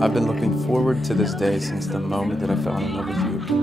I've been looking forward to this day since the moment that I fell in love with you.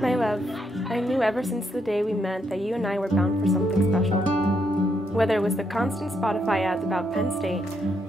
My love, I knew ever since the day we met that you and I were bound for something special. Whether it was the constant Spotify ads about Penn State,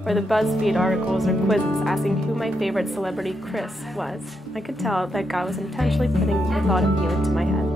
or the BuzzFeed articles or quizzes asking who my favorite celebrity Chris was, I could tell that God was intentionally putting the thought of you into my head.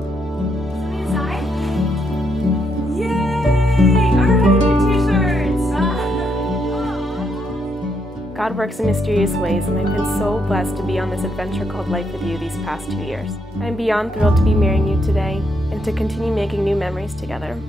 God works in mysterious ways, and I've been so blessed to be on this adventure called life with you these past two years. I'm beyond thrilled to be marrying you today and to continue making new memories together.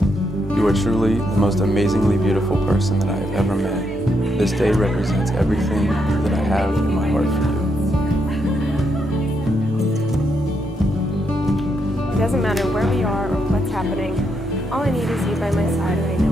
You are truly the most amazingly beautiful person that I have ever met. This day represents everything that I have in my heart for you. It doesn't matter where we are or what's happening. All I need is you by my side, and I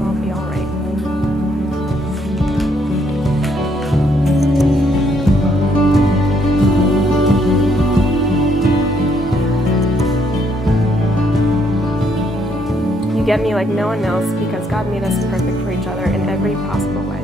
get me like no one else because God made us perfect for each other in every possible way.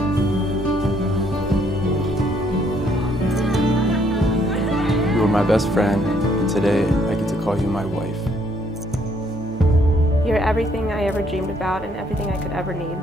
You were my best friend, and today I get to call you my wife. You're everything I ever dreamed about and everything I could ever need.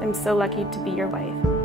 I'm so lucky to be your wife.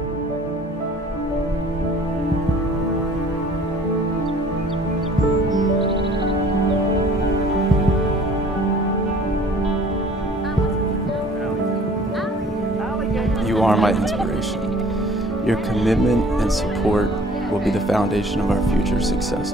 You are my inspiration. Your commitment and support will be the foundation of our future successes.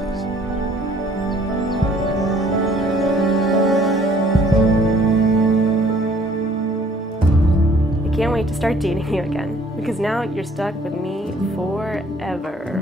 I can't wait to start dating you again, because now you're stuck with me forever.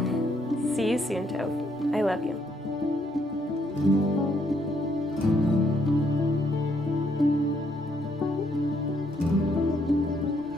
See you soon, Tove. I love you.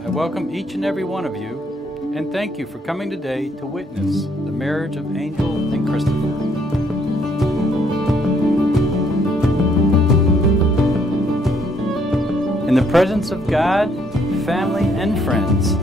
I welcome each and every one of you and thank you for coming today to witness the marriage of Angel and Christopher. In the presence of God, family, and friends,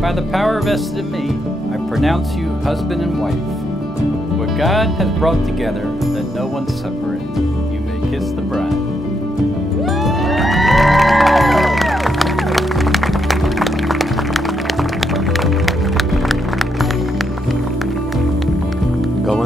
by the power vested in me, I pronounce you husband and wife. What God has brought together, let no one separate. You may kiss the bride.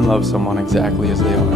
Love someone exactly as they are,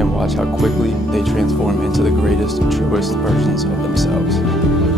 and watch how quickly they transform into the greatest, truest versions of themselves.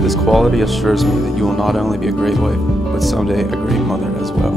This quality assures me that you will not only be a great wife, but someday a great mother as well.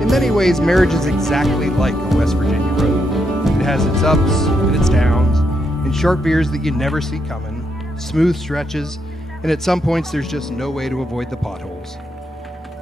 In many ways, marriage is exactly like a West Virginia road. It has its ups and its downs, and sharp veers that you never see coming, smooth stretches, and at some points there's just no way to avoid the potholes.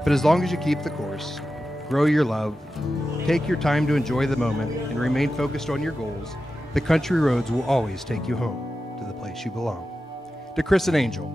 But as long as you keep the course, grow your love, take your time to enjoy the moment, and remain focused on your goals, the country roads will always take you home to the place you belong. To Chris and Angel,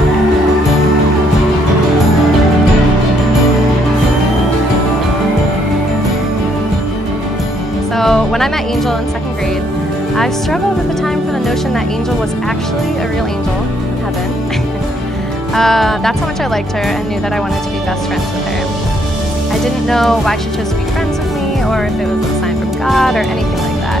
So when I met Angel in second grade, I struggled at the time for the notion that Angel was actually a real angel from heaven. uh, that's how much I liked her and knew that I wanted to be best friends with her. I didn't know why she chose to be friends with me or if it was a sign from God or anything like that.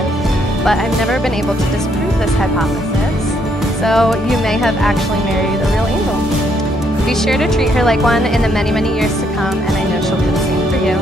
But I've never been able to disprove this hypothesis. So you may have actually married a real angel. Be sure to treat her like one in the many, many years to come, and I know she'll do the same for you.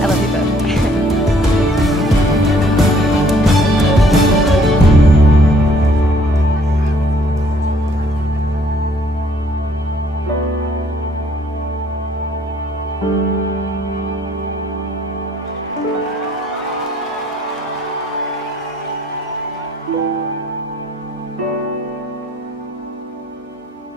I love you both.